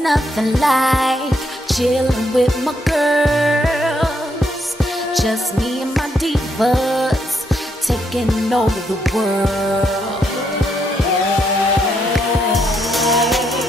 Nothing like chilling with my girls. Just me and my divas taking over the world.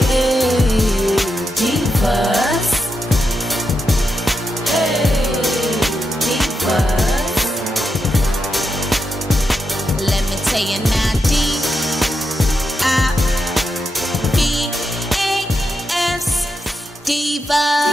Hey, divas. Hey, divas. Let me tell you now,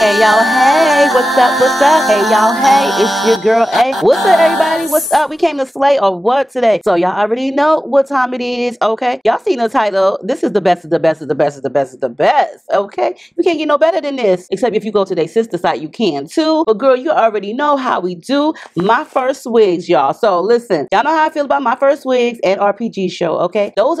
Hey y'all, hey, what's up, what's up? Hey y'all, hey, it's your girl A. What's up, everybody? What's up? We came to slay or what today? So y'all already know what time it is, okay? Y'all seen the title. This is the best of the best of the best of the best of the best, okay? You can't get no better than this. Except if you go to their sister site, you can too. But girl, you already know how we do my first wigs, y'all. So listen, y'all know how I feel about my first wigs and RPG show, okay? Those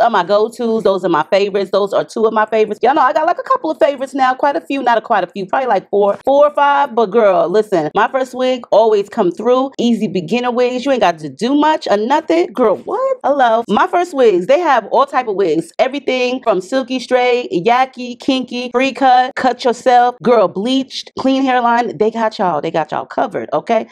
are my go-tos. Those are my favorites. Those are two of my favorites. Y'all know I got like a couple of favorites now, quite a few, not a quite a few, probably like four, four or five. But girl, listen, my first wig always come through. Easy beginner wigs. You ain't got to do much or nothing. Girl, what? Hello. My first wigs, they have all type of wigs. Everything from silky straight, yaki, kinky, free cut, cut yourself, girl, bleached, clean hairline. They got y'all. They got y'all covered, okay?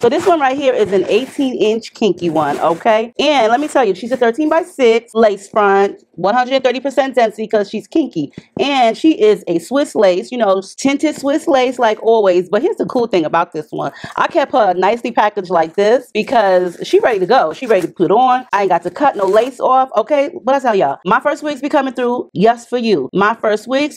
So this one right here is an 18 inch kinky one, okay? And let me tell you, she's a 13 by 6 lace front, 130% density because she's kinky. And she is a Swiss lace, you know, tinted Swiss lace like always. But here's the cool thing about this one. I kept her nicely packaged like this because she ready to go. She ready to put on. I ain't got to cut no lace off, okay? But I tell y'all, my first wigs be coming through just for you. My first wigs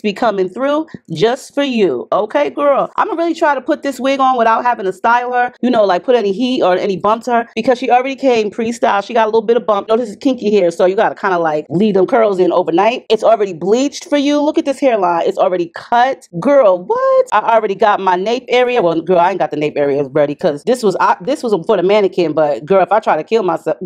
be coming through just for you, okay, girl? I'm gonna really try to put this wig on without having to style her, you know, like put any heat or any bump to her because she already came pre-styled. She got a little bit of bump. Notice is kinky hair, so you gotta kind of like leave them curls in overnight. It's already bleached for you. Look at this hairline. It's already cut. Girl, what? I already got my nape area. Well, girl, I ain't got the nape area ready because this was I, this was for the mannequin. But girl, if I try to kill myself,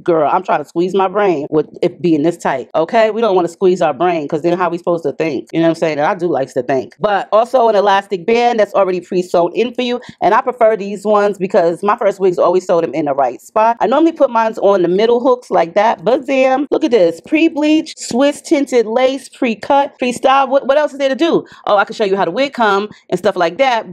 girl, I'm trying to squeeze my brain with it being this tight. Okay, we don't want to squeeze our brain because then how we supposed to think? You know what I'm saying? And I do likes to think. But also an elastic band that's already pre-sewn in for you. And I prefer these ones because my first wigs always sew them in the right spot. I normally put mine on the middle hooks like that. But damn, look at this pre-bleached Swiss tinted lace, pre-cut, pre-styled. What, what else is there to do? Oh, I can show you how the wig come and stuff like that.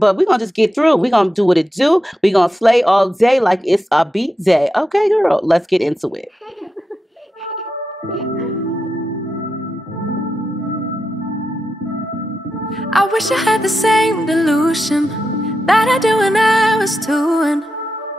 But we're gonna just get through. We're gonna do what it do. We're gonna slay all day like it's a beat day. Okay, girl, let's get into it. I wish I had the same delusion that I do when I was two and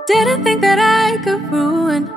didn't think that I could ruin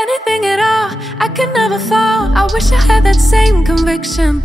anything at all. I could never fall. I wish I had that same conviction,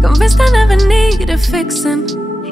convinced I never needed fixing.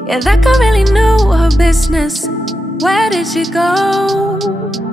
Yeah, that girl really knew her business. Where did she go?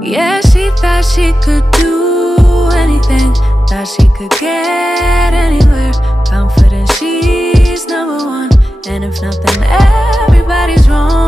Yeah, she thought she could do anything, thought she could get anywhere. Confident she's number one. And if nothing, everybody's wrong.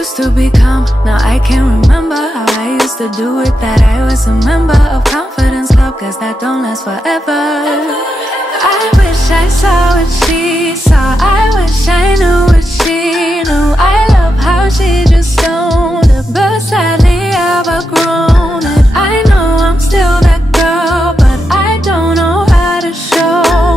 Used to be calm, now I can't remember how I used to do it. That I was a member of Confidence Club, cause that don't last forever. I wish I saw what she saw. I wish I knew what she knew. I love how she just owned it, but sadly I've outgrown it. I know I'm still that girl, but I don't know how to show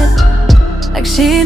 it. Like she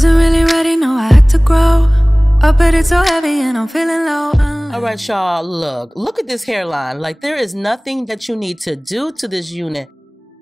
Wasn't really ready, no, I had to grow. but it's so heavy and I'm feeling low. Uh. All right, y'all, look. Look at this hairline. Like, there is nothing that you need to do to this unit.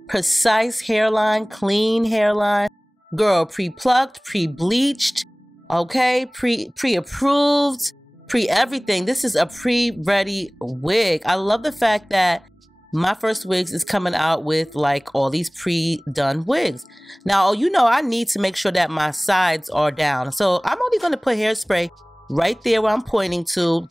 Precise hairline, clean hairline. Girl, pre-plucked, pre-bleached, okay? Pre pre-approved, pre-everything. This is a pre-ready wig. I love the fact that my first wigs is coming out with like all these pre-done wigs. Now, oh, you know, I need to make sure that my sides are down. So I'm only going to put hairspray right there where I'm pointing to.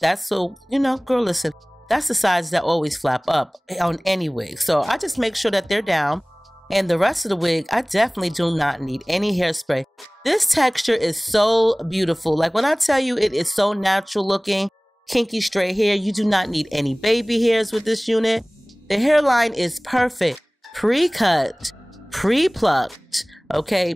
That's so, you know, girl, listen, that's the sides that always flap up on any wig. So I just make sure that they're down. And the rest of the wig, I definitely do not need any hairspray. This texture is so beautiful. Like when I tell you it is so natural looking, kinky straight hair, you do not need any baby hairs with this unit. The hairline is perfect. Pre-cut, pre-plucked, okay,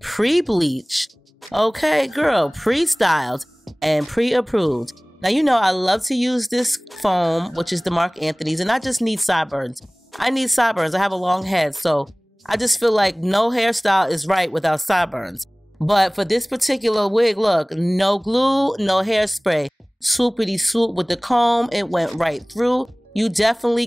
pre-bleached, okay, girl, pre-styled, and pre-approved. Now, you know I love to use this foam, which is the Marc Anthony's, and I just need sideburns. I need sideburns. I have a long head, so I just feel like no hairstyle is right without sideburns. But for this particular wig, look, no glue, no hairspray. Swoopity swoop with the comb, it went right through. You definitely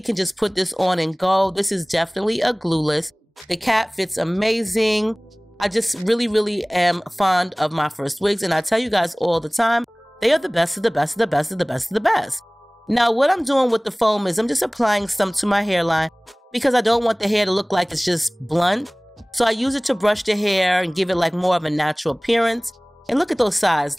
can just put this on and go. This is definitely a glueless. The cap fits amazing. I just really, really am fond of my first wigs. And I tell you guys all the time, they are the best of the best of the best of the best of the best. Now, what I'm doing with the foam is I'm just applying some to my hairline because I don't want the hair to look like it's just blunt. So I use it to brush the hair and give it like more of a natural appearance. And look at those sides,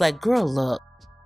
like girl, look.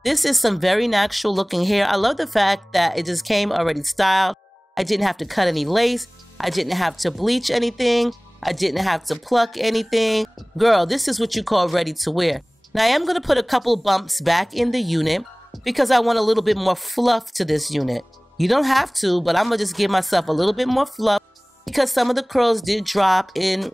This is some very natural looking hair. I love the fact that it just came already styled. I didn't have to cut any lace. I didn't have to bleach anything. I didn't have to pluck anything. Girl, this is what you call ready to wear. Now I am going to put a couple bumps back in the unit because I want a little bit more fluff to this unit. You don't have to, but I'm going to just give myself a little bit more fluff because some of the curls did drop in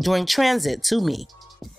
during transit to me.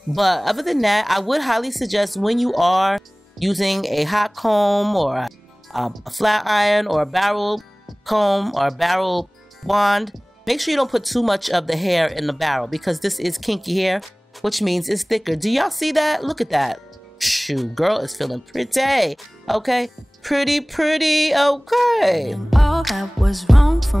But other than that, I would highly suggest when you are using a hot comb or a, a flat iron or a barrel comb or a barrel wand, make sure you don't put too much of the hair in the barrel because this is kinky hair, which means it's thicker. Do y'all see that? Look at that. Shoo, girl is feeling pretty. Okay, pretty, pretty, okay. All that was wrong for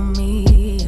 me.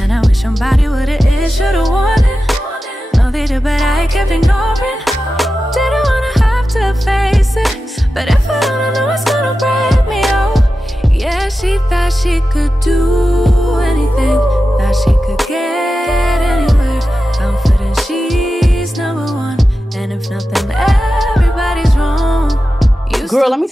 And I wish somebody would have it, should have wanted. No, they did, but I kept ignoring. Didn't wanna have to face. But if I don't I know it's gonna break me, oh. Yeah, she thought she could do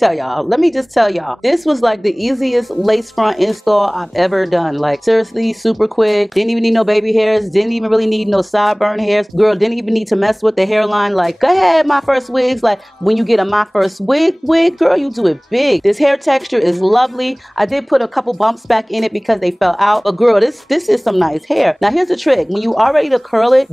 tell y'all. Let me just tell y'all. This was like the easiest lace front install I've ever done. Like seriously, super quick. Didn't even need no baby hairs. Didn't even really need no sideburn hairs. Girl, didn't even need to mess with the hairline. Like, go ahead, my first wigs. Like when you get a my first wig wig, girl, you do it big. This hair texture is lovely. I did put a couple bumps back in it because they fell out. But girl, this this is some nice hair. Now here's the trick. When you are ready to curl it,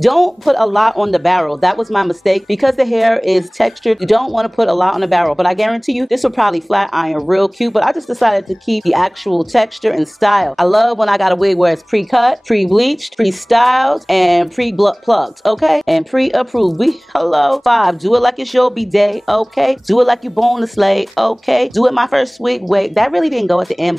don't put a lot on the barrel. That was my mistake. Because the hair is textured, you don't want to put a lot on the barrel. But I guarantee guarantee you this will probably flat iron real cute, but I just decided to keep the actual texture and style. I love when I got a wig where it's pre-cut, pre-bleached, pre-styled, and pre-plucked, okay? And pre-approved. We, hello, five, do it like it's your B-day, okay? Do it like you're born to slay, okay? Do it my first wig, wait, that really didn't go at the end,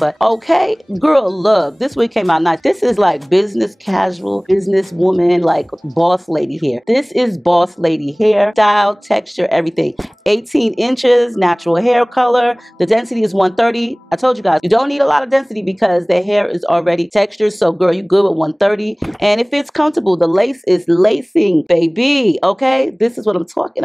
but okay? Girl, look, this wig came out nice. This is like business casual, business woman, like boss lady hair. This is boss lady hair, style, texture, everything. 18 inches, natural natural hair color. The density is 130. I told you guys, you don't need a lot of density because the hair is already textured. So girl, you good with 130. And if it's comfortable, the lace is lacing, baby. Okay, this is what I'm talking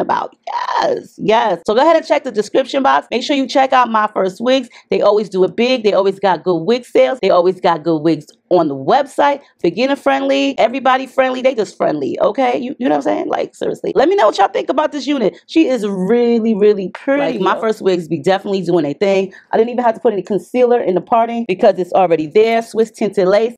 about. Yes, yes. So go ahead and check the description box. Make sure you check out My First Wigs. They always do it big. They always got good wig sales. They always got good wigs on the website. Beginner friendly, everybody friendly. They just friendly, okay? You, you know what I'm saying? Like, seriously. Let me know what y'all think about this unit. She is really, really pretty. Like, my first wigs be definitely doing a thing. I didn't even have to put any concealer in the parting because it's already there. Swiss tinted lace.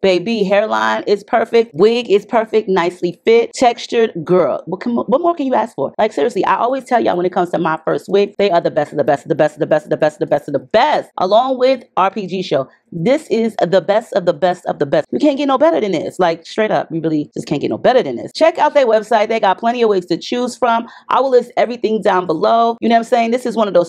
Baby, hairline is perfect. Wig is perfect. Nicely fit. Textured. Girl, what, can, what more can you ask for? Like, seriously, I always tell y'all when it comes to my first wig, they are the best of the best of the best of the best of the best of the best of the best. Along with RPG Show. This is the best of the best of the best. We can't get no better than this. Like straight up, we really just can't get no better than this. Check out their website. They got plenty of wigs to choose from. I will list everything down below. You know what I'm saying? This is one of those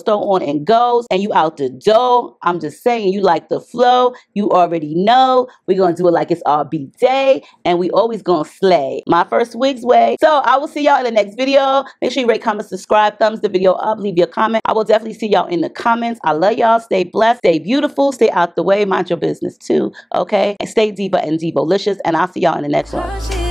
throw on and goes and you out the door. I'm just saying you like the flow. You already know. We're going to do it like it's RB day and we always going to slay. My first wigs way. So I will see y'all in the next video. Make sure you rate, comment, subscribe, thumbs the video up, leave your comment. I will definitely see y'all in the comments. I love y'all. Stay blessed, stay beautiful, stay out the way mind your business too, okay? Stay diva and divolicious, and I'll see y'all in the next one.